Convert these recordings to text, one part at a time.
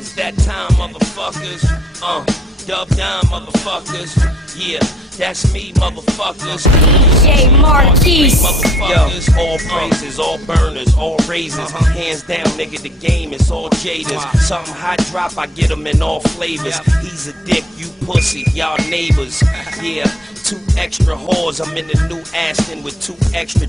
It's that time, motherfuckers. Uh, dub down, motherfuckers. Yeah, that's me, motherfuckers. DJ Marquise. Motherfuckers, all praises, all burners, all raises. Hands down, nigga, the game is all jaders. Something hot drop, I get them in all flavors. He's a dick, you pussy, y'all neighbors. Yeah, two extra whores. I'm in the new Aston with two extra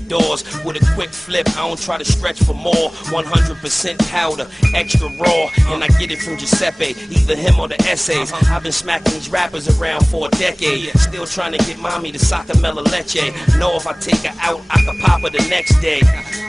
doors. With a quick flip, I don't try to stretch for more. 100% powder, extra raw. And I get it from Giuseppe, either him or the essays. I've been smacking these rappers around for a decade. Still trying to get mommy to sacamela leche. Know if I take her out, I can pop her the next day.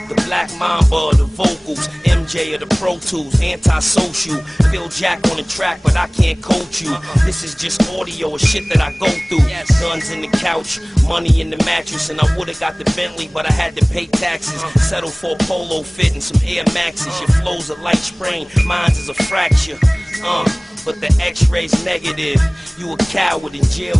The Black Mamba, the vocals, Of the Pro Tools, antisocial. Phil Jack on the track, but I can't coach you. This is just audio of shit that I go through. Guns in the couch, money in the mattress, and I would've got the Bentley, but I had to pay taxes. Settle for a polo fit and some Air Maxes. Your flow's are light sprain, mine's is a fracture. Uh, but the x-ray's negative. You a coward in jail,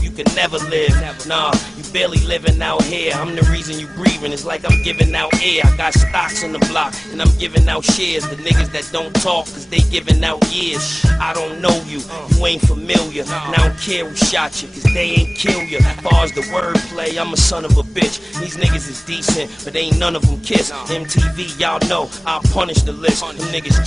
you can never live. Nah, you barely living out here. I'm the reason you breathing. It's like I'm giving out air. I got stocks on the block, and I'm giving out shares. The niggas that don't talk, cause they giving out years. I don't know you, you ain't familiar. And I don't care who shot you, cause they ain't kill you. As Far as the wordplay, I'm a son of a bitch. These niggas is decent, but ain't none of them kiss. MTV, y'all know, I'll punish the list. Them niggas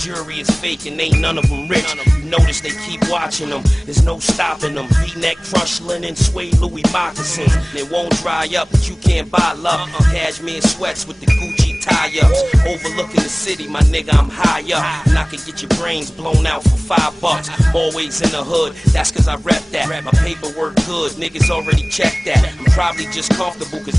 jury is fake, and ain't none of them rich. You notice they keep watching them. There's no stopping them. V-neck crush linen, suede Louis moccasins. They won't dry up, but you can't buy love. Cashmere sweats with the Gucci tie-ups. Overlooking the city, my nigga, I'm high up. And I can get your brains blown out for five bucks. Always in the hood, that's cause I rep that. My paperwork good, niggas already checked that. I'm probably just comfortable cause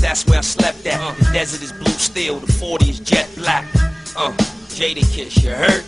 that's where I slept at. The desert is blue steel, the 40 is jet black. Uh, Jada Kiss, you hurt?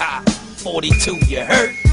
Ah, 42, you hurt?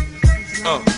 Uh.